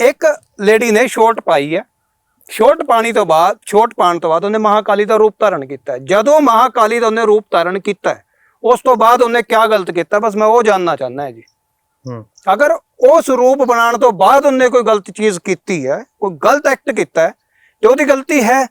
ਇੱਕ ਲੇਡੀ ਨੇ ਸ਼ੋਰਟ ਪਾਈ ਹੈ। ਸ਼ੋਰਟ ਪਾਣੀ ਤੋਂ ਬਾਅਦ ਸ਼ੋਰਟ ਪਾਣ ਤੋਂ ਬਾਅਦ ਉਹਨੇ ਮਹਾਕਾਲੀ ਦਾ ਰੂਪ ਧਾਰਨ ਕੀਤਾ ਹੈ। ਜਦੋਂ ਮਹਾਕਾਲੀ ਦਾ ਉਹਨੇ ਰੂਪ ਧਾਰਨ ਕੀਤਾ ਹੈ, ਉਸ ਤੋਂ ਬਾਅਦ ਉਹਨੇ ਕੀ ਗਲਤ ਕੀਤਾ? ਬਸ ਮੈਂ ਉਹ ਜਾਨਣਾ ਚਾਹੁੰਦਾ ਹਾਂ ਜੀ। ਹੂੰ। ਅਗਰ ਉਸ ਰੂਪ ਬਣਾਉਣ ਤੋਂ ਬਾਅਦ ਉਹਨੇ ਕੋਈ ਗਲਤ ਚੀਜ਼ ਕੀਤੀ ਹੈ ਕੋਈ ਗਲਤ ਐਕਟ ਕੀਤਾ ਹੈ ਤੇ ਉਹਦੀ ਗਲਤੀ ਹੈ।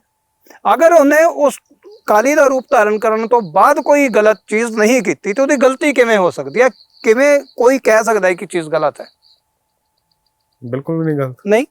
ਅਗਰ ਉਹਨੇ ਉਸ ਕਾਲੀ ਦਾ ਰੂਪ ਧਾਰਨ ਕਰਨ ਤੋਂ ਬਾਅਦ ਕੋਈ ਗਲਤ ਚੀਜ਼ ਨਹੀਂ ਕੀਤੀ ਤੇ ਉਹਦੀ ਗਲਤੀ ਕਿਵੇਂ ਹੋ ਸਕਦੀ ਹੈ? ਕਿਵੇਂ ਕੋਈ ਕਹਿ ਸਕਦਾ ਹੈ ਕਿ ਚੀਜ਼ ਗਲਤ ਹੈ? ਬਿਲਕੁਲ ਵੀ ਨਹੀਂ ਗਲਤ। ਨਹੀਂ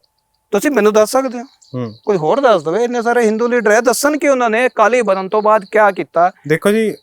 ਤੁਸੀਂ ਮੈਨੂੰ ਦੱਸ ਸਕਦੇ ਹੋ। ਹੂੰ। ਕੋਈ ਹੋਰ ਦੱਸ ਦਵੇ ਇੰਨੇ ਸਾਰੇ ਹਿੰਦੂ ਲੀਡਰ ਹੈ ਦੱਸਣ ਕਿ ਉਹਨਾਂ ਨੇ ਕਾਲੀ ਬਣਨ ਤੋਂ ਬਾਅਦ ਕੀ ਕੀਤਾ? ਦੇਖੋ ਜੀ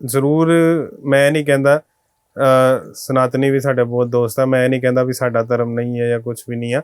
ਜ਼ਰੂਰ ਮੈਂ ਨਹੀਂ ਕਹਿੰਦਾ ਸਨਾਤਨੀ ਵੀ ਸਾਡੇ ਬਹੁਤ ਦੋਸਤ ਆ ਮੈਂ ਨਹੀਂ ਕਹਿੰਦਾ ਵੀ ਸਾਡਾ ਧਰਮ ਨਹੀਂ ਹੈ ਜਾਂ ਕੁਝ ਵੀ ਨਹੀਂ ਆ।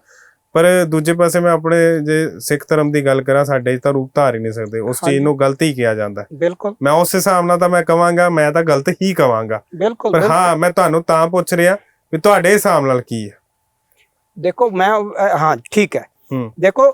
ਪਰ ਦੂਜੇ ਪਾਸੇ ਮੈਂ ਆਪਣੇ ਜੇ ਸਿੱਖ ਧਰਮ ਦੀ ਗੱਲ ਕਰਾਂ ਸਾਡੇ ਤਾਂ ਰੂਪ ਧਾਰ ਹੀ ਨਹੀਂ ਸਕਦੇ ਉਸ ਚੀਜ਼। ਨੂੰ ਗਲਤ ਹੀ ਕਿਹਾ ਜਾਂਦਾ। ਬਿਲਕੁਲ। ਮੈਂ ਉਸ ਹਿਸਾਬ ਨਾਲ ਤਾਂ ਮੈਂ ਕਵਾਂਗਾ ਮੈਂ ਤਾਂ ਗਲਤ ਹੀ ਕਵਾਂਗਾ। ਬਿਲਕੁਲ ਪਰ। ਹਾਂ ਮੈਂ ਤੁਹਾਨੂੰ ਤਾਂ ਪੁੱਛ ਰਿਹਾ ਵੀ ਤੁਹਾਡੇ ਹਿਸਾਬ ਨਾਲ ਕੀ ਹੈ? ਦੇਖੋ ਮੈਂ ਅਹ, ਹਾਂ ਠੀਕ ਹੈ। ਹੂੰ। ਦੇਖੋ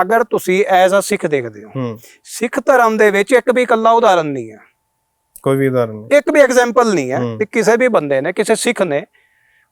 ਅਗਰ ਤੁਸੀਂ ਐਜ਼ ਅ ਸਿੱਖ ਦੇਖਦੇ ਹੋ ਹੂੰ। ਸਿੱਖ ਧਰਮ ਦੇ ਵਿੱਚ ਇੱਕ ਵੀ ਇਕੱਲਾ ਉਦਾਹਰਨ ਨਹੀਂ ਹੈ। ਕੋਈ ਵੀ ਉਦਾਹਰਨ ਨਹੀਂ। ਇੱਕ ਵੀ ਐਗਜ਼ਾਮਪਲ ਨਹੀਂ ਹੈ। ਕਿ ਕਿਸੇ ਵੀ ਬੰਦੇ ਨੇ ਕਿਸੇ ਸਿੱਖ ਨੇ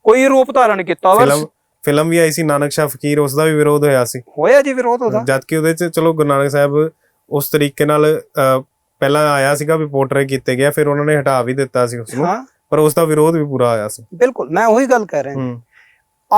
ਕੋਈ ਰੂਪ ਧਾਰਨ ਕੀਤਾ ਹੋਵੇ ਫਿਲਮ ਫਿਲਮ ਵੀ ਆਈ ਸੀ ਨਾਨਕ ਸ਼ਾਹ ਫਕੀਰ ਉਸ ਦਾ ਵੀ ਵਿਰੋਧ ਹੋਇਆ ਸੀ। ਹੋਇਆ ਜੀ ਵਿਰੋਧ ਉਹਦਾ। ਜਦ ਕਿ ਉਹਦੇ ਚ ਚਲੋ ਗੁਰੂ ਨਾਨਕ ਸਾਹਿਬ ਉਸ ਤਰੀਕੇ ਨਾਲ ਅਹ, ਪਹਿਲਾਂ ਆਇਆ ਸੀਗਾ ਵੀ ਪੋਰਟਰੇਟ ਕੀਤੇ ਗਿਆ ਫਿਰ ਉਹਨਾਂ ਨੇ ਹਟਾ ਵੀ ਦਿੱਤਾ ਸੀ ਉਸ ਨੂੰ ਹਾਂ। ਪਰ ਉਸ ਦਾ ਵਿਰੋਧ ਵੀ ਪੂਰਾ ਆਇਆ ਸੀ। ਬਿਲਕੁਲ ਮੈਂ ਉਹੀ ਗੱਲ ਕਹਿ ਰਿਹਾ। ਹੂੰ।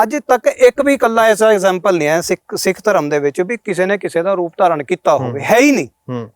ਅੱਜ ਤੱਕ ਇੱਕ ਵੀ ਇਕੱਲਾ ਐਸਾ ਐਗਜ਼ਾਮਪਲ ਨਹੀਂ ਹੈ ਸਿੱਖ ਸਿੱਖ ਧਰਮ ਦੇ ਵਿੱਚ ਵੀ ਕਿਸੇ ਨੇ ਕਿਸੇ ਦਾ ਰੂਪ ਧਾਰਨ ਕੀਤਾ ਹੋਵੇ ਹੈ ਹੀ ਨਹੀਂ। ਹੂੰ।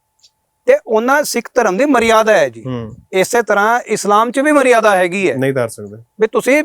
ਤੇ ਉਹਨਾਂ ਸਿੱਖ ਧਰਮ ਦੀ ਮਰਿਆਦਾ ਹੈ ਜੀ। ਇਸੇ ਤਰ੍ਹਾਂ ਇਸਲਾਮ 'ਚ ਵੀ ਮਰਿਆਦਾ ਹੈਗੀ ਹੈ। ਨਹੀਂ ਧਰ ਸਕਦੇ। ਵੀ ਤੁਸੀਂ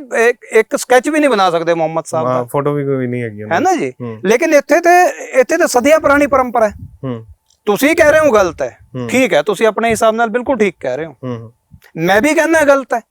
ਇੱਕ- ਸਕੈਚ ਵੀ ਨਹੀਂ ਬਣਾ ਸਕਦੇ ਮੁਹੰਮਦ ਸਾਹਿਬ ਦਾ। ਫੋਟੋ ਵੀ ਕੋਈ ਨਹੀਂ ਹੈਗੀ ਹੈ ਨਾ ਜੀ? ਲੇਕਿਨ ਇੱਥੇ ਤੇ ਇੱਥੇ ਤੇ ਸਦੀਆਂ ਪੁਰਾਣੀ ਪਰੰਪਰਾ ਹੈ। ਹੂੰ। ਤੁਸੀਂ ਕਹਿ ਰਹੇ ਹੋ ਗਲਤ ਹੈ। ਠੀਕ ਹੈ ਤੁਸੀਂ ਆਪਣੇ ਹਿਸਾਬ ਨਾਲ ਬਿਲਕੁਲ ਠੀਕ ਕਹਿ ਰਹੇ ਹੋ। ਹੂੰ। ਮੈਂ ਵੀ ਕਹਿੰਦਾ ਗਲਤ ਹੈ।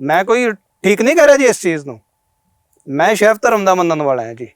ਮੈਂ ਕੋਈ ਠੀਕ ਨਹੀਂ ਕਰ ਰਿਹਾ ਜੀ ਇਸ ਚੀਜ਼ ਨੂੰ। ਮੈਂ ਸ਼ੈਵ ਧਰਮ ਦਾ ਮੰਨਣ ਵਾਲਾ ਹਾਂ ਜੀ।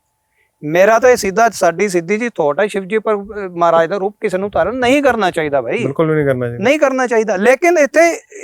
ਮੇਰਾ ਤਾਂ ਇਹ ਸਿੱਧਾ ਸਾਡੀ ਸਿੱਧੀ ਜੀ ਥੋਟ ਹੈ ਸ਼ਿਵ ਜੀ ਪਰ ਮਹਾਰਾਜ ਦਾ ਰੂਪ ਕਿਸੇ ਨੂੰ ਧਾਰਨ ਨਹੀਂ ਕਰਨਾ ਚਾਹੀਦਾ ਭਾਈ ਬਿਲਕੁਲ ਵੀ ਨਹੀਂ ਕਰਨਾ ਚਾਹੀਦਾ ਨਹੀਂ ਕਰਨਾ ਚਾਹੀਦਾ। ਲੇਕਿਨ ਇੱਥੇ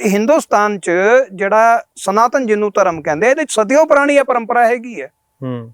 ਹਿੰਦੁਸਤਾਨ 'ਚ ਜਿਹੜਾ ਸਨਾਤਨ ਜਿਹਨੂੰ ਧਰਮ ਕਹਿੰਦੇ ਇਹਦੇ ਸਦੀਆਂ ਪੁਰਾਣੀ ਇਹ ਪਰੰਪਰਾ ਹੈਗੀ ਹੈ ਹੂੰ।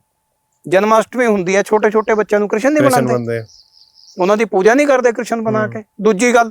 ਜਨਮਾਸ਼ਟਮੀ ਹੁੰਦੀ ਹੈ ਛੋਟੇ ਛੋਟੇ ਬੱਚਿਆਂ ਨੂੰ ਕ੍ਰਿਸ਼ਨ ਨਹੀਂ ਬਣਾਉਂਦੇ ਉਹਨਾਂ ਦੀ ਪੂਜਾ ਨਹੀਂ ਕਰਦੇ ਕ੍ਰਿਸ਼ਨ ਬਣਾ। ਕੇ। ਦੂਜੀ ਗੱਲ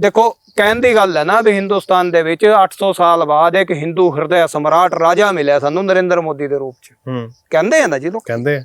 ਦੇਖੋ ਕਹਿਣ ਦੀ ਗੱਲ ਹੈ ਨਾ ਵੀ ਹਿੰਦੁਸਤਾਨ ਦੇ ਵਿੱਚ 800 ਸਾਲ ਬਾਅਦ ਇੱਕ ਹਿੰਦੂ ਹਿਰਦੇ ਸਮਰਾਟ ਰਾਜਾ ਮਿਲਿਆ ਸਾਨੂੰ ਨਰਿੰਦਰ ਮੋਦੀ ਦੇ ਰੂਪ 'ਚ। ਹੂੰ। ਕਹਿੰਦੇ ਆ ਨਾ ਜੀ ਲੋਕ? ਕਹਿੰਦੇ ਆ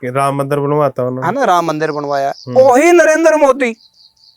ਕਿ ਰਾਮ ਮੰਦਿਰ ਬਣਵਾਤਾ ਉਹਨਾਂ ਨੇ। ਹਨਾ ਰਾਮ ਮੰਦਿਰ ਬਣਵਾਇਆ। ਉਹੀ ਨਰਿੰਦਰ ਮੋਦੀ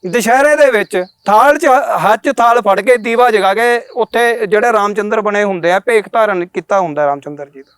ਦੁਸ਼ਹਿਰੇ ਦੇ ਵਿੱਚ ਥਾਲ 'ਚ ਹੱਥ ਥਾਲ ਫੜ ਕੇ ਦੀਵਾ ਜਗਾ ਕੇ ਉੱਥੇ ਜਿਹੜੇ ਰਾਮਚੰਦਰ ਬਣੇ ਹੁੰਦੇ ਆ ਭੇਖ ਧਾਰਨ ਕੀਤਾ ਹੁੰਦਾ ਰਾਮਚੰਦਰ ਜੀ ਦਾ।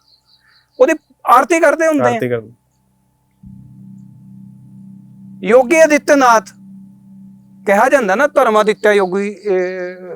ਉਹਦੀ ਆਰਤੀ ਕਰਦੇ ਹੁੰਦੇ ਆ। ਆਰਤੀ ਕਰ ਯੋਗੀ ਆਦਿੱਤਿਆਨਾਥ ਕਿਹਾ ਜਾਂਦਾ ਨਾ ਧਰਮ ਆਦਿੱਤਿਆ ਯੋਗੀ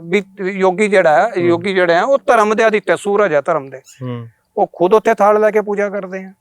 ਵੀ ਯੋਗੀ ਜਿਹੜਾ ਯੋਗੀ ਜਿਹੜੇ ਉਹ ਧਰਮ ਦੇ ਆਦਿੱਤਿਆ ਸੂਰਜ ਹੈ ਧਰਮ ਦੇ। ਹੂੰ। ਉਹ ਖੁਦ ਉੱਥੇ ਥਾਲ ਲੈ ਕੇ ਪੂਜਾ ਕਰਦੇ ਆ।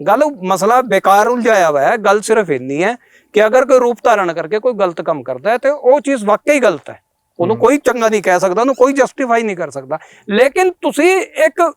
ਗੱਲ ਮਸਲਾ ਬੇਕਾਰ ਉਲਝਾਇਆ ਹੋਇਆ ਹੈ ਗੱਲ ਸਿਰਫ ਇੰਨੀ ਹੈ ਕਿ ਅਗਰ ਕੋਈ ਰੂਪ ਧਾਰਨ ਕਰਕੇ ਕੋਈ ਗਲਤ ਕੰਮ ਕਰਦਾ ਹੈ ਤੇ ਉਹ ਚੀਜ਼ ਵਾਕਈ ਗਲਤ ਹੈ। ਉਹਨੂੰ ਕੋਈ ਚੰਗਾ ਨਹੀਂ ਕਹਿ ਸਕਦਾ ਉਹਨੂੰ ਕੋਈ ਜਸਟੀਫਾਈ ਨਹੀਂ ਕਰ ਸਕਦਾ। ਲੇਕਿਨ ਤੁਸੀਂ ਇੱਕ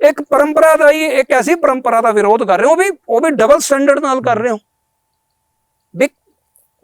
ਇੱਕ ਪਰੰਪਰਾ ਦਾ ਹੀ ਇੱਕ ਐਸੀ ਪਰੰਪਰਾ ਦਾ ਵਿਰੋਧ ਕਰ ਰਹੇ ਹੋ ਵੀ ਉਹ ਵੀ ਡਬਲ ਸਟੈਂਡਰਡ ਨਾਲ ਕਰ ਰਹੇ ਹੋ। ਵੀ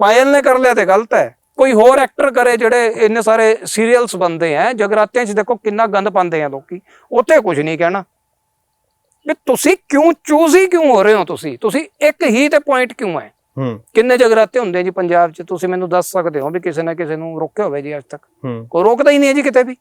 ਪਾਇਲ ਨੇ ਕਰ ਲਿਆ ਤੇ ਗਲਤ ਹੈ। ਕੋਈ ਹੋਰ ਐਕਟਰ ਕਰੇ ਜਿਹੜੇ ਇੰਨੇ ਸਾਰੇ ਸੀਰੀਅਲਸ ਬੰਦੇ ਆ ਜਗਰਾਤਿਆਂ 'ਚ ਦੇਖੋ ਕਿੰਨਾ ਗੰਦ ਪਾਉਂਦੇ ਆ ਲੋਕੀ। ਉੱਥੇ ਕੁਝ ਨਹੀਂ ਕਹਿਣਾ। ਵੀ ਤੁਸੀਂ ਕਿਉਂ ਚੂਜ਼ ਹੀ ਕਿਉਂ ਹੋ ਰਹੇ ਹੋ ਤੁਸੀਂ? ਤੁਸੀਂ ਇੱਕ ਹੀ ਤੇ ਪੁਆਇੰਟ ਕਿਉਂ ਹੈ ਹੂੰ। ਕਿੰਨੇ ਜਗਰਾਤੇ ਹੁੰਦੇ ਜੀ ਪੰਜਾਬ 'ਚ? ਤੁਸੀਂ ਮੈਨੂੰ ਦੱਸ ਸਕਦੇ ਹੋ ਵੀ ਕਿਸੇ ਨਾ ਕਿਸੇ ਨੂੰ ਰੋਕਿਆ ਹੋਵੇ ਜੀ ਅੱਜ ਤੱਕ। ਕੋਈ ਰੋਕਦਾ ਹੀ ਨਹੀਂ ਹੈ ਜੀ ਕਿਤੇ ਵੀ।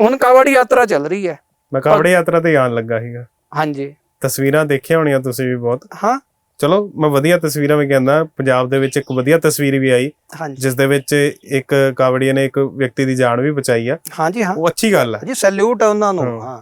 ਹੁਣ ਕਾਵੜੀ ਯਾਤਰਾ ਚੱਲ ਰਹੀ ਹੈ ਮੈਂ ਕਾਵੜੀ ਯਾਤਰਾ ਤੇ ਆਉਣ ਲੱਗਾ ਸੀਗਾ। ਹਾਂਜੀ। ਤਸਵੀਰਾਂ ਦੇਖੀਆਂ ਹੋਣੀਆਂ ਤੁਸੀਂ ਵੀ ਬਹੁਤ। ਹਾਂ। ਚਲੋ ਮੈਂ ਵਧੀਆ ਤਸਵੀਰਾਂ ਵੀ ਕਹਿੰਦਾ ਪੰਜਾਬ ਦੇ ਵਿੱਚ ਇੱਕ ਵਧੀਆ ਤਸਵੀਰ ਵੀ ਆਈ ਹਾਂਜੀ। ਜਿਸ ਦੇ ਵਿੱਚ ਇੱਕ ਕਾਵੜੀਏ ਨੇ ਇੱਕ ਵਿਅਕਤੀ ਦੀ ਜਾਨ ਵੀ ਬਚਾਈ ਆ। ਹਾਂਜੀ ਹਾਂ। ਉਹ ਅੱਛੀ ਗੱਲ ਹੈ ਜੀ ਸੈਲੂਟ ਹੈ ਉਹਨਾਂ ਨੂੰ ਹਾਂ।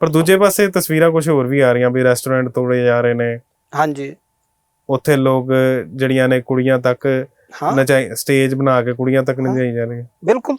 ਪਰ ਦੂਜੇ ਪਾਸੇ ਤਸਵੀਰਾਂ ਕੁਝ ਹੋਰ ਵੀ ਆ ਰਹੀਆਂ ਵੀ ਰੈਸਟੋਰੈਂਟ ਤੋੜੇ ਜਾ ਰਹੇ ਨੇ। ਹਾਂਜੀ। ਉੱਥੇ ਲੋਕ ਜਿਹੜੀਆਂ ਨੇ ਕੁੜੀਆਂ ਤੱਕ ਨਚਾਈ ਸਟੇਜ ਬਣਾ ਕੇ ਕੁੜੀਆਂ ਤੱਕ ਨਚਾਈ ਜਾ ਰਹੀਆਂ। ਬਿਲਕੁਲ।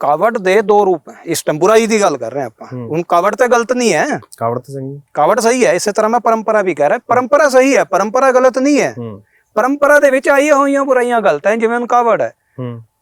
ਕਾਵੜ ਦੇ ਦੋ ਰੂਪ ਹੈ। ਇਸ ਟਾਈਮ ਬੁਰਾਈ ਦੀ ਗੱਲ ਕਰ ਰਹੇ ਆਪਾਂ। ਹੁਣ ਕਾਵੜ ਤੇ ਗਲਤ ਨਹੀਂ ਹੈ। ਕਾਵੜ ਤੇ ਚੰਗੀ ਕਾਵੜ ਸਹੀ ਹੈ ਇਸੇ ਤਰ੍ਹਾਂ ਮੈਂ ਪਰੰਪਰਾ ਵੀ ਕਹਿ ਰਿਹਾ। ਪਰੰਪਰਾ ਸਹੀ ਹੈ ਪਰੰਪਰਾ ਗਲਤ ਨਹੀਂ ਹੈ। ਪਰੰਪਰਾ ਦੇ ਵਿੱਚ ਆਈਆਂ ਹੋਈਆਂ ਬੁਰਾਈਆਂ ਗਲਤ ਹੈ ਜਿਵੇਂ ਹੁਣ ਕਾਵੜ ਹੈ।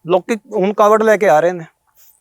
ਲੋਕੀ ਹੁਣ ਕਾਵੜ ਲੈ ਕੇ ਆ ਰਹੇ ਨੇ।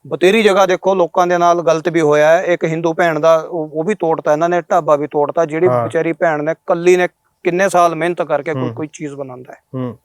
ਬਤੇਰੀ ਜਗ੍ਹਾ ਦੇਖੋ ਲੋਕਾਂ ਦੇ ਨਾਲ ਗਲਤ ਵੀ ਹੋਇਆ ਹੈ। ਇੱਕ ਹਿੰਦੂ ਭੈਣ ਦਾ ਉਹ ਵੀ ਤੋੜਤਾ ਇਹਨਾਂ ਨੇ ਢਾਬਾ ਵੀ ਤੋੜਤਾ ਜਿਹੜੀ। ਵਿਚਾਰੀ ਭੈਣ ਨੇ ਕੱਲੀ ਨੇ ਕਿੰਨੇ ਸਾਲ ਮਿਹਨਤ ਕਰਕੇ ਕੋਈ ਚੀਜ਼ ਬਣਾਉਂਦਾ ਹੂੰ।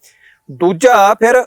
ਦੂਜਾ ਫਿਰ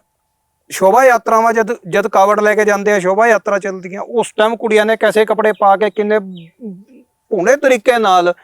ਸ਼ੋਭਾ ਯਾਤਰਾਵਾਂ ਜਦ ਜਦ ਕਾਵੜ ਲੈ ਕੇ ਜਾਂਦੇ ਆ ਸ਼ੋਭਾ ਯਾਤਰਾ ਚੱਲਦੀਆਂ ਉਸ ਟਾਈਮ ਕੁੜੀਆਂ ਨੇ ਕੈਸੇ ਕੱਪੜੇ ਪਾ ਕੇ ਕਿੰਨੇ ਭੂਨੇ ਤਰੀਕੇ ਨਾਲ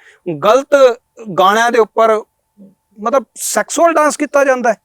ਗਲਤ ਗਾਣਿਆਂ ਦੇ ਉੱਪਰ ਮਤਲਬ ਸੈਕਸੁਅਲ ਡਾਂਸ ਕੀਤਾ ਜਾਂਦਾ ਹੈ।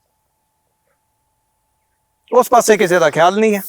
ਉਸ ਪਾਸੇ ਕਿਸੇ ਦਾ ਖਿਆਲ ਨਹੀਂ ਹੈ।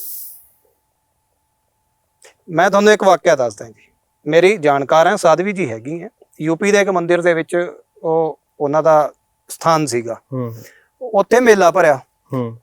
ਮੈਂ ਤੁਹਾਨੂੰ ਇੱਕ ਵਾਕਿਆ ਦੱਸਦਾ ਜੀ ਮੇਰੀ ਜਾਣਕਾਰ ਹੈ ਸਾਧਵੀ ਜੀ ਹੈਗੀ ਹੈ। ਯੂਪੀ ਦੇ ਇੱਕ ਮੰਦਿਰ ਦੇ ਵਿੱਚ ਉਹ ਉਹਨਾਂ ਦਾ ਸਥਾਨ ਸੀਗਾ। ਹੂੰ। ਉੱਥੇ ਮੇਲਾ ਭਰਿਆ। ਹੂੰ।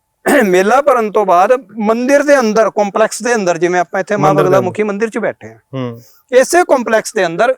ਮੇਲਾ ਭਰਨ ਤੋਂ ਬਾਅਦ ਮੰਦਿਰ ਦੇ ਅੰਦਰ ਕੰਪਲੈਕਸ ਦੇ ਅੰਦਰ ਜਿਵੇਂ ਆਪਾਂ ਇੱਥੇ ਮਾਂ ਬਗਲਾ। ਮੁਖੀ ਮੰਦਿਰ 'ਚ ਬੈਠੇ ਆ ਹੂੰ। ਇਸੇ ਕੰਪਲੈਕਸ ਦੇ ਅੰਦਰ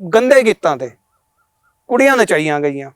ਗੰਦੇ ਗੀਤਾਂ ਤੇ ਕੁੜੀਆਂ ਨਚਾਈਆਂ ਗਈਆਂ।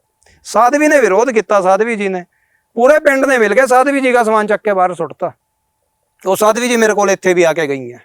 ਸਾਧਵੀ ਨੇ ਵਿਰੋਧ ਕੀਤਾ ਸਾਧਵੀ ਜੀ ਨੇ। ਪੂਰੇ ਪਿੰਡ ਨੇ ਮਿਲ ਕੇ ਸਾਧਵੀ ਜੀ ਦਾ ਸਮਾਨ ਚੱਕ ਕੇ ਬਾਹਰ ਸੁੱਟਤਾ। ਉਹ ਸਾਧਵੀ ਜੀ ਮੇਰੇ ਕੋਲ ਇੱਥੇ ਵੀ ਆ ਕੇ ਗਈ ਹੈ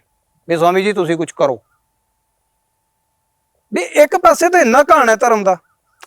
ਵੀ ਸਵਾਮੀ ਜੀ ਤੁਸੀਂ ਕੁਝ ਕਰੋ। ਵੀ ਇੱਕ ਪਾਸੇ ਤਾਂ ਇੰਨਾ ਕਹਾਣ ਹੈ ਧਰਮ ਦਾ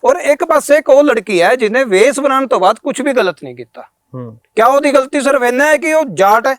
ਔਰ ਇੱਕ ਪਾਸੇ ਇੱਕ ਉਹ ਲੜਕੀ ਹੈ ਜਿਹਨੇ ਵੇਸ ਬਣਾਉਣ ਤੋਂ ਬਾਅਦ ਕੁਝ ਵੀ ਗਲਤ ਨਹੀਂ ਕੀਤਾ। ਹੂੰ। ਕਿਆ ਉਹਦੀ ਗਲਤੀ ਸਿਰਫ ਇੰਨਾ ਹੈ ਕਿ ਉਹ ਜਾਟ ਹੈ?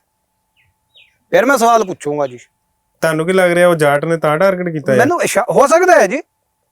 ਫਿਰ ਮੈਂ ਸਵਾਲ ਪੁੱਛੂੰਗਾ ਜੀ। ਤੁਹਾਨੂੰ ਕੀ ਲੱਗ ਰਿਹਾ ਉਹ ਜਾਟ ਨੇ ਤਾਂ ਟਾਰਗੇਟ ਕੀਤਾ ਹੈ? ਮੈਨੂੰ ਇਸ਼ਾ- ਹੋ ਸਕਦਾ ਹੈ ਜੀ।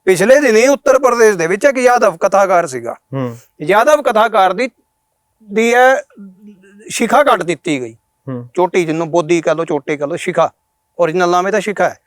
ਪਿਛਲੇ ਦਿਨੀ ਉੱਤਰ ਪ੍ਰਦੇਸ਼ ਦੇ ਵਿੱਚ ਇੱਕ ਯਾਦਵ ਕਥਾਕਾਰ ਸੀਗਾ। ਹੂੰ। ਯਾਦਵ ਕਥਾਕਾਰ ਦੀ ਦੀ ਹੈ ਸ਼ਿਖਾ ਕੱਟ ਦਿੱਤੀ ਗਈ। ਹੂੰ। ਚੋਟੀ ਜਿਹਨੂੰ ਬੋਧੀ ਕਹ ਲੋ ਚੋਟੀ ਕਹ ਲੋ ਸ਼ਿਖਾ। Origignal ਨਾਮ ਇਹਦਾ ਸ਼ਿਖਾ ਹੈ।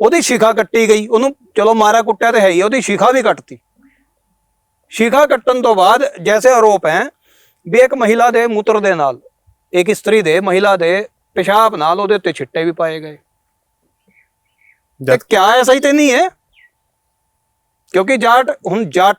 ਉਹਦੀ ਸ਼ਿਖਾ ਕੱਟੀ ਗਈ। ਉਹਨੂੰ ਚਲੋ ਮਾਰਾ ਕੁੱਟਿਆ ਤੇ ਹੈ ਹੀ ਹੈ, ਉਹਦੀ ਸ਼ਿਖਾ ਵੀ ਕੱਟਤੀ। ਸ਼ਿਖਾ ਕੱਟਣ ਤੋਂ ਬਾਅਦ ਜੈਸੇ ਆਰੋਪ ਹੈ ਵੀ ਇੱਕ ਮਹਿਲਾ ਦੇ ਮੂਤਰ ਦੇ ਨਾਲ ਇੱਕ ਇਸਤਰੀ ਦੇ ਮਹਿਲਾ ਦੇ ਪਿਸ਼ਾਬ ਨਾਲ ਉਹਦੇ ਉੱਤੇ ਛਿੱਟੇ ਵੀ ਪਾਏ ਗਏ। ਤੇ ਕਿਆ ਐਸਾ ਹੀ ਤੇ ਨਹੀਂ ਹੈ? ਕਿਉਂਕਿ ਜਾਟ ਹੁਣ ਜਾਟ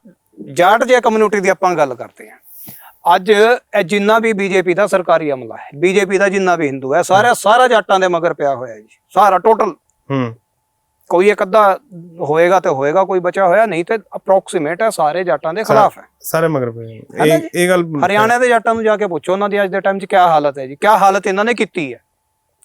ਜਾਟ ਜੇ ਕਮਿਊਨਿਟੀ ਦੀ ਆਪਾਂ ਗੱਲ ਕਰਦੇ ਹਾਂ ਅੱਜ ਇਹ ਜਿੰਨਾ ਵੀ ਬੀਜੇਪੀ ਦਾ ਸਰਕਾਰੀ ਅਮਲਾ ਹੈ ਬੀਜੇਪੀ ਦਾ ਜਿੰਨਾ ਵੀ ਹਿੰਦੂ ਹੈ ਸਾਰਾ ਸਾਰਾ ਜਾਟਾਂ ਦੇ ਮਗਰ ਪਿਆ ਹੋਇਆ ਜੀ ਸਾਰਾ ਟੋਟਲ ਹੂੰ। ਕੋਈ ਇੱਕ ਅੱਧਾ ਹੋਏਗਾ ਤੇ ਹੋਏਗਾ ਕੋਈ ਬਚਾ ਹੋਇਆ ਨਹੀਂ ਤੇ ਅਪਰੋਕਸੀਮੇਟ ਹੈ ਸਾਰੇ ਜਾਟਾਂ ਦੇ ਖਿਲਾਫ ਹੈ। ਸਾਰੇ ਮਗਰ ਨੇ। ਨਾ ਇਹ ਇਹ ਗੱਲ ਹਰਿਆਣਾ ਦੇ ਜਾਟਾਂ ਨੂੰ ਜਾ ਕੇ ਪੁੱਛੋ ਉਹਨਾਂ ਦੀ ਅੱਜ ਦੇ ਟਾਈਮ 'ਚ ਕਿਆ ਹਾਲਤ ਹੈ ਜੀ? ਕਿਆ ਹਾਲਤ ਇਹਨਾਂ ਨੇ ਕੀਤੀ ਹੈ?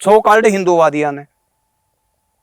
ਸੋ ਕਾਲਡ ਹਿੰਦੂਵਾਦੀਆਂ ਨੇ।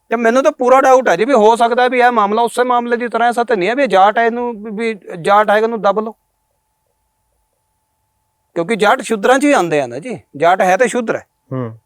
ਤੇ ਮੈਨੂੰ ਤਾਂ ਪੂਰਾ ਡਾਊਟ ਹੈ ਜੀ ਵੀ ਹੋ ਸਕਦਾ ਵੀ ਇਹ ਮਾਮਲਾ ਉਸੇ ਮਾਮਲੇ ਦੀ ਤਰ੍ਹਾਂ ਐਸਾ ਤਾਂ ਨਹੀਂ ਹੈ ਵੀ ਜਾਟ ਹੈ ਇਹਨੂੰ ਵੀ- ਜਾਟ ਹੈ ਇਹਨੂੰ ਦਬ ਲਓ। ਕਿਉਂਕਿ ਜਾਟ ਸ਼ੁੱਧਰਾਂ 'ਚ ਹੀ ਆਉਂਦੇ ਆ ਨਾ ਜੀ। ਜਾਟ ਹੈ ਤੇ ਸ਼ੁੱਧਰ ਹੈ। ਹੂੰ।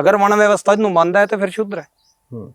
ਅਗਰ ਵਣ ਵਿਵਸਥਾ ਨੂੰ ਮੰਨਦਾ ਹੈ ਤੇ ਫਿਰ ਸ਼ੁੱਧਰ ਹੈ। ਹੂੰ।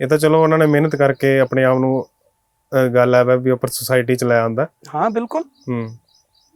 ਇਹ ਤਾਂ ਚਲੋ ਉਹਨਾਂ ਨੇ ਮਿਹਨਤ ਕਰਕੇ ਆਪਣੇ ਆਪ ਨੂੰ ਗੱਲ ਹੈ ਵੀ ਉੱਪਰ ਸੁਸਾਇਟੀ ਚ ਲੈ ਆਂਦਾ ਹਾਂ ਬਿਲਕੁਲ। ਹੂੰ।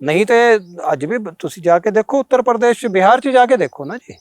ਨਹੀਂ ਤੇ ਅੱਜ ਵੀ ਤੁਸੀਂ ਜਾ ਕੇ ਦੇਖੋ ਉੱਤਰ ਪ੍ਰਦੇਸ਼ ਚ ਬਿਹਾਰ ਚ ਜਾ ਕੇ ਦੇਖੋ ਨਾ ਜੀ।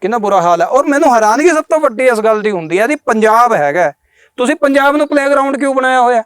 ਕਿੰਨਾ ਬੁਰਾ ਹਾਲ ਹੈ। ਔਰ ਮੈਨੂੰ ਹੈਰਾਨਗੀ ਸਭ ਤੋਂ ਵੱਡੀ ਇਸ ਗੱਲ ਦੀ ਹੁੰਦੀ ਹੈ ਕਿ ਪੰਜਾਬ ਹੈਗਾ। ਹੈ। ਤੁਸੀਂ ਪੰਜਾਬ ਨੂੰ ਪਲੇਗਰਾਉਂਡ ਕਿਉਂ ਬਣਾਇਆ ਹੋਇਆ?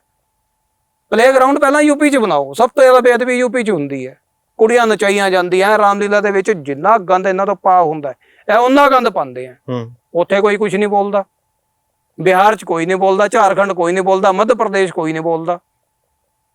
ਪਲੇਗਰਾਉਂਡ ਪਹਿਲਾਂ ਯੂਪੀ ਚ ਬਣਾਓ। ਸਭ ਤੋਂ ਜ਼ਿਆਦਾ ਬੇਅਦਬੀ ਯੂਪੀ ਚ ਹੁੰਦੀ ਹੈ। ਕੁੜੀਆਂ ਨਚਾਈਆਂ ਜਾਂਦੀਆਂ ਰਾਮਲੀਲਾ ਦੇ ਵਿੱਚ ਜਿੰਨਾ ਗੰਦ ਇਹਨਾਂ ਤੋਂ ਪਾ ਹੁੰਦਾ ਹੈ, ਇਹ ਉਹਨਾਂ ਗੰਦ ਪਾਉਂਦੇ ਆ। ਹੂੰ। ਉੱਥੇ ਕੋਈ ਕੁਝ ਨਹੀਂ ਬੋਲਦਾ। ਬਿਹਾਰ ਚ ਕੋਈ ਨਹੀਂ ਬੋਲਦਾ ਝਾਰਖੰਡ ਕੋਈ ਨਹੀਂ ਬੋਲਦਾ ਮੱਧ ਪ੍ਰਦੇਸ਼ ਕੋਈ ਨਹੀਂ ਬੋਲਦਾ।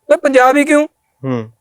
ਤੇ ਪੰਜਾਬ ਹੀ ਕਿਉਂ? ਹੂੰ।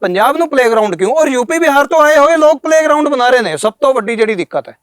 ਪੰਜਾਬ ਨੂੰ ਪਲੇਗਰਾਉਂਡ ਕਿਉਂ? ਔਰ ਯੂਪੀ ਬਿਹਾਰ ਤੋਂ ਆਏ ਹੋਏ ਲੋਕ ਪਲੇਗਰਾਉਂਡ ਬਣਾ ਰਹੇ ਨੇ ਸਭ ਤੋਂ ਵੱਡੀ ਜਿਹੜੀ ਦਿੱਕਤ ਹੈ।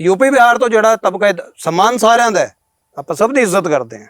ਯੂਪੀ ਬਿਹਾਰ ਤੋਂ ਜਿਹੜਾ ਤਬਕਾ ਸਮਾਨ ਸਾਰਿਆਂ ਦਾ ਆਪਾਂ ਸਭ ਦੀ ਇੱਜ਼ਤ ਕਰਦੇ ਹਾਂ।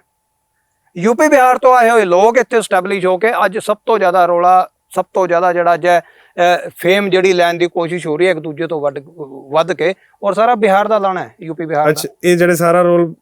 ਯੂਪੀ ਬਿਹਾਰ ਤੋਂ ਆਏ ਹੋਏ ਲੋਕ ਇੱਥੇ ਸਟੈਬਲਿਸ਼ ਹੋ ਕੇ ਅੱਜ ਸਭ ਤੋਂ ਜ਼ਿਆਦਾ ਰੋਲਾ ਸਭ ਤੋਂ ਜ਼ਿਆਦਾ ਜਿਹੜਾ ਅੱਜ ਫੇਮ ਜਿਹੜੀ ਲੈਣ ਦੀ ਕੋਸ਼ਿਸ਼ ਹੋ ਰਹੀ ਹੈ ਇੱਕ ਦੂਜੇ ਤੋਂ ਵੱਧ ਵੱਧ ਕੇ ਔਰ ਸਾਰਾ ਬਿਹਾਰ ਦਾ ਲਾਣਾ ਹੈ ਯੂਪੀ ਬਿਹਾਰ ਦਾ। ਅੱਛਾ ਇਹ ਜਿਹੜੇ ਸਾਰਾ ਰੋਲ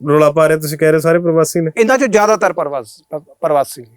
ਰੋਲਾ ਪਾ ਰਹੇ ਤੁਸੀਂ ਕਹਿ ਰਹੇ ਸਾਰੇ ਪ੍ਰਵਾਸੀ ਨੇ? ਇਹਨਾਂ ਚੋਂ ਜ਼ਿਆਦਾਤਰ ਪ੍ਰਵਾਸ ਪ੍ਰਵਾਸੀ ਨੇ।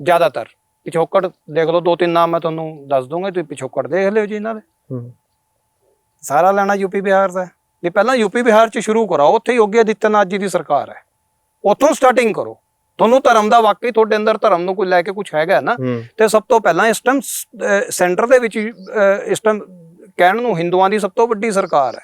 ਜ਼ਿਆਦਾਤਰ। ਪਿਛੋਕੜ ਦੇਖ ਲਓ ਦੋ ਤਿੰਨ ਨਾਮ ਮੈਂ ਤੁਹਾਨੂੰ ਦੱਸ ਦੂੰਗਾ ਤੁਸੀਂ ਪਿਛੋਕੜ ਦੇਖ ਲਿਓ ਜੀ ਇਹਨਾਂ ਦੇ। ਸਾਰਾ ਲੈਣਾ ਯੂਪੀ ਬਿਹਾਰ ਦਾ ਹੈ। ਵੀ ਪਹਿਲਾਂ ਯੂਪੀ ਬਿਹਾਰ ਚ ਸ਼ੁਰੂ ਕਰਾਓ ਉੱਥੇ ਯੋਗੀ ਆਦਿੱਤਿਆਨਾਥ ਜੀ ਦੀ ਸਰਕਾਰ ਹੈ। ਉੱਥੋਂ ਸਟਾਰਟਿੰਗ ਕਰੋ। ਤੁਹਾਨੂੰ ਧਰਮ ਦਾ ਵਾਕਈ ਤੁਹਾਡੇ ਅੰਦਰ ਧਰਮ ਨੂੰ ਕੋਈ ਲੈ ਕੇ ਕੁਝ ਹੈਗਾ ਨਾ ਤੇ ਸਭ ਤੋਂ ਪਹਿਲਾਂ ਇਸ ਟਾਈਮ ਸੈਂਟਰ ਦੇ ਵਿੱਚ ਇਸ ਟਾਈਮ ਕਹਿਣ ਨੂੰ ਹਿੰਦੂਆਂ ਦੀ ਸਭ ਤੋਂ ਵੱਡੀ ਸਰਕਾਰ ਹੈ।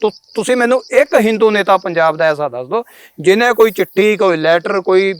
ਤੁ- ਤੁਸੀਂ ਮੈਨੂੰ ਇੱਕ ਹਿੰਦੂ ਨੇਤਾ ਪੰਜਾਬ ਦਾ ਐਸਾ ਦੱਸ ਦਿਓ ਜਿਨੇ ਕੋਈ ਚਿੱਠੀ ਕੋਈ ਲੈਟਰ ਕੋਈ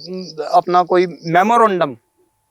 ਆਪਣਾ ਕੋਈ ਮੈਮੋਰੰਡਮ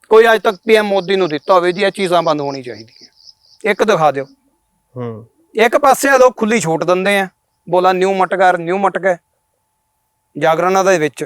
ਕੋਈ ਅੱਜ ਤੱਕ ਪੀਐਮ ਮੋਦੀ ਨੂੰ ਦਿੱਤਾ ਹੋਵੇ ਜੀ ਇਹ ਚੀਜ਼ਾਂ ਬੰਦ ਹੋਣੀ ਚਾਹੀਦੀਆਂ। ਇੱਕ ਦਿਖਾ ਦਿਓ। ਹੂੰ। ਇੱਕ ਪਾਸੇ ਆ ਲੋਕ ਖੁੱਲੀ ਛੋਟ ਦਿੰਦੇ ਆ ਬੋਲਾ ਨਿਊ ਮਟਕਰ ਨਿਊ ਮਟਕੇ ਜਾਗਰਨਾਂ ਦੇ ਵਿੱਚ।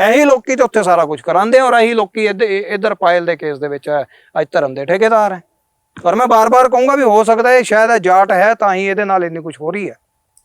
ਇਹੀ ਲੋਕੀ ਤੇ ਉੱਥੇ ਸਾਰਾ ਕੁਝ ਕਰਾਉਂਦੇ ਆ ਔਰ ਇਹੀ ਲੋਕੀ ਇੱਧ- ਇੱਧਰ ਪਾਇਲ ਦੇ ਕੇਸ ਦੇ ਵਿੱਚ ਹੈ, ਅੱਜ ਧਰਮ ਦੇ ਠੇਕੇਦਾਰ ਹੈ। ਪਰ ਮੈਂ ਬਾਰ-ਬਾਰ ਕਹੂੰਗਾ ਵੀ ਹੋ ਸਕਦਾ ਇਹ ਸ਼ਾਇਦ ਜਾਟ ਹੈ ਤਾਂ ਹੀ ਇਹਦੇ ਨਾਲ ਇੰਨੀ ਕੁਝ ਹੋ ਰਹੀ ਹੈ।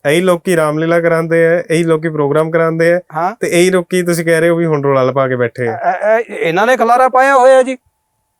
ਇਹੀ ਲੋਕੀ ਰਾਮਲੀਲਾ ਕਰਾਉਂਦੇ ਆ ਇਹੀ ਲੋਕੀ ਪ੍ਰੋਗਰਾਮ ਕਰਾਉਂਦੇ ਆ ਤੇ ਇਹੀ ਲੋਕੀ ਤੁਸੀਂ ਕਹਿ ਰਹੇ ਹੋ ਵੀ ਹੁਣ ਰੋਲਾ ਲਪਾ ਕੇ ਬੈਠੇ ਆ। ਇਹ- ਇਹ- ਇਹਨਾਂ ਨੇ ਖਲਾਰਾ ਪਾਇਆ ਹੋਇਆ ਜੀ।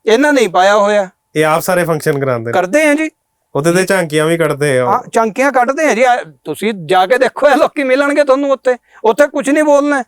ਇਹਨਾਂ ਨਹੀਂ ਪਾਇਆ ਹੋਇਆ। ਇਹ ਆਪ ਸਾਰੇ ਫੰਕਸ਼ਨ ਕਰਾਉਂਦੇ ਨੇ। ਕਰਦੇ ਆ ਜੀ। ਉਹਦੇ ਤੇ ਝਾਂਕੀਆਂ ਵੀ ਕੱਢਦੇ ਆ ਹਾਂ ਚੰਕੀਆਂ ਕੱਢਦੇ ਆ ਜੀ। ਤੁਸੀਂ ਜਾ ਕੇ ਦੇਖੋ ਇਹ ਲੋਕੀ ਮਿਲਣਗੇ ਤੁਹਾਨੂੰ ਉੱਥੇ। ਉੱਥੇ ਕੁਝ ਨਹੀਂ ਬੋਲਣਾ।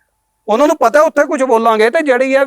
ਉਹਨਾਂ ਨੂੰ ਪਤਾ ਉੱਥੇ ਕੁਝ ਬੋਲਾਂਗੇ ਤੇ ਜਿਹੜੀ ਹੈ,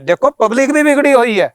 ਦੇਖੋ ਪਬਲਿਕ ਵੀ ਵਿਗੜੀ ਹੋਈ ਹੈ।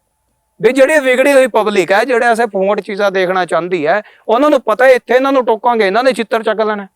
ਵੀ ਜਿਹੜੀ ਵਿਗੜੀ ਹੋਈ ਪਬਲਿਕ ਹੈ, ਜਿਹੜੇ ਐਸੇ ਫੋਂਟ ਚੀਜ਼ਾਂ ਦੇਖਣਾ ਚਾਹੁੰਦੀ ਹੈ, ਉਹਨਾਂ ਨੂੰ ਪਤਾ ਇੱਥੇ ਇਹਨਾਂ ਨੂੰ ਟੋਕਾਂਗੇ, ਇਹਨਾਂ ਨੇ ਚਿੱਤਰ ਚੱਕ ਲੈਣਾ।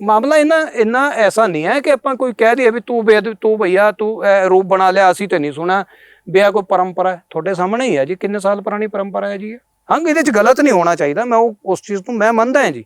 ਮਾਮਲਾ ਇਹਨਾਂ ਇੰਨਾ ਐਸਾ ਨਹੀਂ ਹੈ ਕਿ ਆਪਾਂ ਕੋਈ ਕਹਿ ਦਈਏ ਵੀ ਤੂੰ ਬੇਦ ਤੂੰ ਭਈਆ, ਤੂੰ ਰੂਪ ਬਣਾ ਲਿਆ, ਅਸੀਂ ਤੇ ਨਹੀਂ ਸੁਣਾ ਵੀ ਇਹ ਕੋਈ ਪਰੰਪਰਾ ਤੁਹਾਡੇ ਸਾਹਮਣੇ ਹੀ ਹੈ ਜੀ, ਕਿੰਨੇ ਸਾਲ ਪੁਰਾਣੀ ਪਰੰਪਰਾ ਹੈ ਜੀ ਇਹ। ਹਾਂ ਇਹਦੇ ਚ ਗਲਤ ਨਹੀਂ ਹੋਣਾ ਚਾਹੀਦਾ, ਮੈਂ ਉਹ, ਉਸ ਚੀਜ਼ ਨੂੰ ਮੈਂ ਮੰਨਦਾ ਹਾਂ ਜੀ।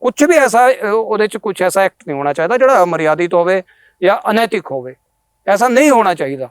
ਕੁਝ ਵੀ ਐਸਾ ਉਹਦੇ ਚ ਕੁਝ ਐਸਾ ਐਕਟ ਨਹੀਂ ਹੋਣਾ ਚਾਹੀਦਾ ਜਿਹੜਾ ਅਮਰਿਆਦਿਤ ਹੋਵੇ ਜਾਂ ਅਨੈਤਿਕ ਹੋਵੇ। ਐਸਾ ਨਹੀਂ ਹੋਣਾ ਚਾਹੀਦਾ।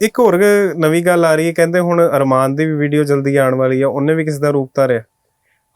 ਇੱਕ ਹੋਰ ਨਵੀਂ ਗੱਲ ਆ ਰਹੀ ਹੈ ਕਹਿੰਦੇ ਹੁਣ ਅਰਮਾਨ ਦੀ ਵੀ ਵੀਡੀਓ ਜਲਦੀ ਆਉਣ ਵਾਲੀ ਆ ਉਹਨੇ ਵੀ ਕਿਸੇ ਦਾ ਰੂਪ ਧਾਰਿਆ।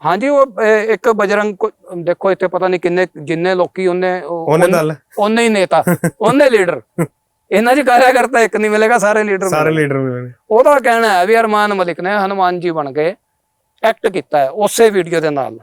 ਹਾਂਜੀ ਉਹ ਇੱਕ ਬਜਰੰਗ ਦੇਖੋ ਇੱਥੇ ਪਤਾ ਨਹੀਂ ਕਿੰਨੇ ਜਿੰਨੇ ਲੋਕੀ ਉਹਨੇ ਉਹ- ਉਹਨੇ ਦਲ। ਉਹਨੇ ਹੀ ਨੇਤਾ ਉਹਨੇ ਲੀਡਰ। ਇਹਨਾਂ ਚ ਕਾਰਿਆ ਕਰਤਾ ਇੱਕ ਨਹੀਂ ਮਿਲੇਗਾ ਸਾਰੇ ਲੀਡਰ ਸਾਰੇ ਲੀਡਰ ਮਿਲਣਗੇ। ਉਹਦਾ ਕਹਿਣਾ ਹੈ ਵੀ ਅਰਮਾਨ ਮਲਿਕ ਨੇ ਹਨੂਮਾਨ ਜੀ ਬਣ ਕੇ ਐਕਟ ਕੀਤਾ ਹੈ ਉਸੇ ਵੀਡੀਓ ਦੇ ਨਾਲ।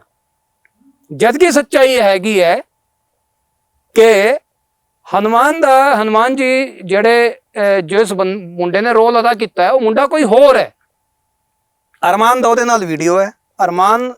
ਜਦ ਕਿ ਸੱਚਾਈ ਹੈਗੀ ਹੈ ਕਿ ਹਨੂਮਾਨ ਦਾ ਹਨੂਮਾਨ ਜੀ ਜਿਹੜੇ ਜਿਸ ਬੰ- ਮੁੰਡੇ ਨੇ ਰੋਲ ਅਦਾ ਕੀਤਾ ਹੈ ਉਹ ਮੁੰਡਾ ਕੋਈ ਹੋਰ ਹੈ। ਅਰਮਾਨ ਦਾ ਉਹਦੇ ਨਾਲ ਵੀਡੀਓ ਹੈ। ਅਰਮਾਨ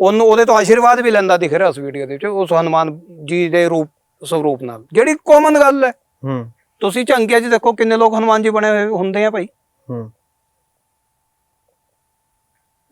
ਉਹਨੂੰ ਉਹਦੇ ਤੋਂ ਆਸ਼ੀਰਵਾਦ ਵੀ ਲੈਂਦਾ ਦਿਖ ਰਿਹਾ ਉਸ ਵੀਡੀਓ ਦੇ ਵਿੱਚ ਉਸ ਹਨੂਮਾਨ ਜੀ ਦੇ ਰੂਪ ਸਰੂਪ ਨਾਲ। ਜਿਹੜੀ ਕਾਮਨ ਗੱਲ ਹੈ। ਹੂੰ। ਤੁਸੀਂ ਝੰਕਿਆ ਜੀ ਦੇਖੋ ਕਿੰਨੇ ਲੋਕ ਹਨੂਮਾਨ ਜੀ ਬਣੇ ਹੋਏ ਹੁੰਦੇ ਆ ਭਾਈ। ਹੂੰ।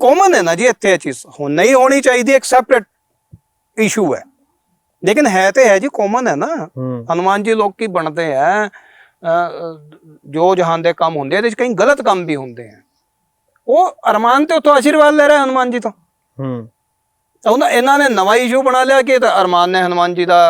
ਕਾਮਨ ਹੈ ਨਾ ਜੀ ਇੱਥੇ ਇਹ ਚੀਜ਼। ਹੋ ਨਹੀਂ ਹੋਣੀ ਚਾਹੀਦੀ ਇੱਕ ਇਸ਼ੂ ਹੈ। ਲੇਕਿਨ ਹੈ ਤੇ ਹੈ ਜੀ ਕਾਮਨ ਹੈ ਨਾ। ਹਨੂਮਾਨ ਜੀ ਲੋਕ ਕੀ ਬਣਦੇ ਆ ਜੋ ਜਹਾਨ ਦੇ ਕੰਮ ਹੁੰਦੇ ਆ ਇਹਦੇ ਵਿੱਚ ਕਈ ਗਲਤ ਕੰਮ ਵੀ ਹੁੰਦੇ ਆ। ਉਹ ਅਰਮਾਨ ਤੇ ਉਥੋਂ ਆਸ਼ੀਰਵਾਦ ਲੈ ਰਿਹਾ ਹਨੂਮਾਨ ਜੀ ਤੋਂ। ਹੂੰ। ਤਾਂ ਉਹਨਾਂ ਇਹਨਾਂ ਨੇ ਨਵਾਂ ਇਸ਼ੂ ਬਣਾ ਲਿਆ ਕਿ ਤਾਂ ਅਰਮਾਨ ਨੇ ਹਨੂਮਾਨ ਜੀ ਦਾ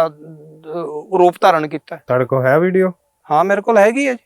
ਰੂਪ ਧਾਰਨ ਕੀਤਾ। ਤੁਹਾਡੇ ਕੋਲ ਹੈ ਵੀਡੀਓ ਹਾਂ ਮੇਰੇ ਕੋਲ ਹੈਗੀ ਹੈ ਜੀ।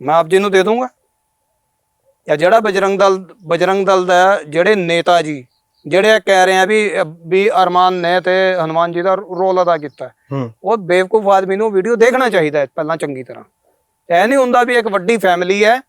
ਮੈਂ ਆਪ ਜੀ ਨੂੰ ਦੇ ਦੂੰਗਾ। ਜਾਂ ਜਿਹੜਾ ਬਜਰੰਗ ਦਲ ਬਜਰੰਗ ਦਲ ਦਾ ਜਿਹੜੇ ਨੇਤਾ ਜੀ ਜਿਹੜੇ ਕਹਿ ਰਹੇ ਆ ਵੀ ਵੀ ਅਰਮਾਨ ਨੇ ਤੇ ਹਨੂਮਾਨ ਜੀ ਦਾ ਰੋਲ ਅਦਾ ਕੀਤਾ। ਹੈ। ਹੂੰ ਉਹ ਬੇਵਕੂਫ ਆਦਮੀ ਨੂੰ ਵੀਡੀਓ ਦੇਖਣਾ ਚਾਹੀਦਾ ਹੈ ਪਹਿਲਾਂ ਚੰਗੀ ਤਰ੍ਹਾਂ। ਇਹ ਨਹੀਂ ਹੁੰਦਾ ਵੀ ਇੱਕ ਵੱਡੀ ਫੈਮਿਲੀ ਹੈ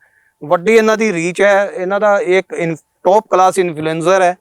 ਵੱਡੀ ਇਹਨਾਂ ਦੀ ਰੀਚ ਹੈ ਇਹਨਾਂ ਦਾ ਇੱਕ ਟੌਪ ਕਲਾਸ ਇਨਫਲੂਐਂਸਰ ਹੈ।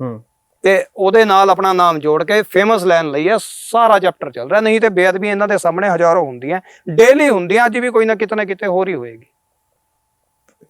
ਹੂੰ। ਤੇ ਉਹਦੇ ਨਾਲ ਆਪਣਾ ਨਾਮ ਜੋੜ ਕੇ ਫੇਮਸ ਲੈਣ ਲਈ ਇਹ ਸਾਰਾ ਚੈਪਟਰ ਚੱਲ ਰਿਹਾ ਨਹੀਂ ਤੇ ਬੇਅਦਬੀ ਇਹਨਾਂ ਦੇ ਸਾਹਮਣੇ ਹਜ਼ਾਰਾਂ ਹੁੰਦੀਆਂ ਡੇਲੀ ਹੁੰਦੀਆਂ ਅੱਜ ਵੀ ਕੋਈ ਨਾ ਕਿਤੇ ਨਾ ਕਿਤੇ ਹੋ ਰਹੀ ਹੋਏਗੀ।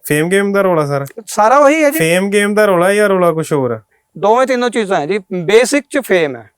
ਫੇਮ ਗੇਮ ਦਾ ਰੋਲਾ ਸਾਰਾ? ਸਾਰਾ ਉਹੀ ਹੈ ਜੀ। ਫੇਮ ਗੇਮ ਦਾ ਰੋਲਾ ਜਾਂ ਰੋਲਾ ਕੁਝ ਹੋਰ? ਆ ਦੋਵੇਂ ਤਿੰਨੋਂ ਚੀਜ਼ਾਂ ਹੈ ਜੀ ਬੇਸਿਕ ਚ ਫੇਮ ਹੈ।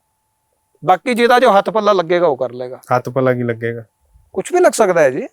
ਬਾਕੀ ਜਿਹਦਾ ਜੋ ਹੱਥ ਪੱਲਾ ਲੱਗੇਗਾ ਉਹ ਕਰ ਲੇਗਾ ਹੱਥ ਪੱਲਾ ਕੀ ਲੱਗੇਗਾ? ਕੁਝ ਵੀ ਲੱਗ ਸਕਦਾ ਹੈ ਜੀ।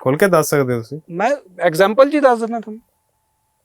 ਖੋਲ ਕੇ ਦੱਸ ਸਕਦੇ ਹੋ ਤੁਸੀਂ? ਮੈਂ ਐਗਜ਼ਾਮਪਲ ਜੀ ਦੱਸ ਦਿੰਦਾ ਤੁਹਾਨੂੰ।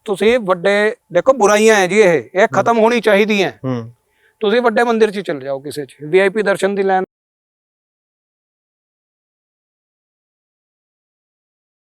ਤੁਸੀਂ ਵੱਡੇ ਦੇਖੋ ਬੁਰਾਈਆਂ ਹੈ ਜੀ ਇਹ। ਇਹ ਖਤਮ ਹੋਣੀ ਚਾਹੀਦੀਆਂ ਹੂੰ। ਤੁਸੀਂ ਵੱਡੇ ਮੰਦਿਰ 'ਚ ਚਲੇ ਜਾਓ ਕਿਸੇ 'ਚ। ਵੀਆਈਪੀ ਦਰਸ਼ਨ ਦੀ ਲੈਣ